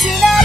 should know.